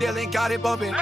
Dylan got it bumping.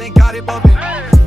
Dylan got it bumping.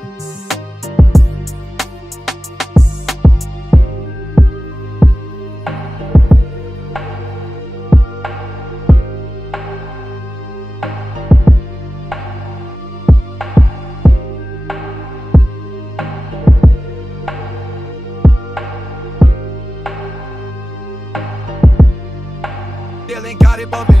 party popping.